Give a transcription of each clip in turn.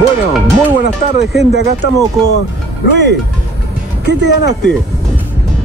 Bueno, muy buenas tardes, gente. Acá estamos con Luis. ¿Qué te ganaste?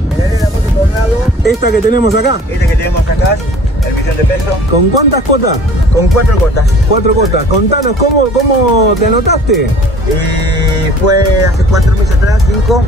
Me gané la moto Tornado, Esta que tenemos acá. esta que tenemos acá, el millón de pesos, ¿Con cuántas cuotas? con cuatro cotas. Cuatro cuotas. Contanos cómo, cómo te anotaste. Y fue hace cuatro meses atrás, cinco,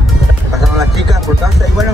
pasaron las chicas por casa y bueno.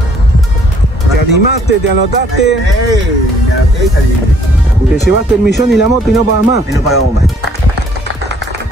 Te animaste, te anotaste, animé y me anoté y salí. te llevaste el millón y la moto y no pagas más. Y no pagamos más.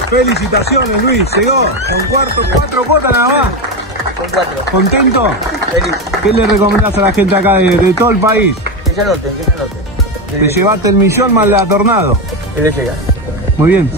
Felicitaciones, Luis. Llegó con cuatro, cuatro cuotas nada más. Con cuatro. ¿Contento? Feliz. ¿Qué le recomendás a la gente acá de, de todo el país? Que se anote, que se anote. Te llevaste el millón más la tornado. Que le llega. Muy bien.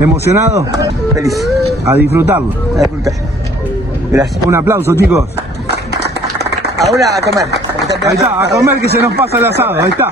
¿Emocionado? Feliz. A disfrutarlo. A disfrutar. Gracias. Un aplauso, chicos. Ahora a comer. Ahí está, a comer que se nos pasa el asado. Ahí está.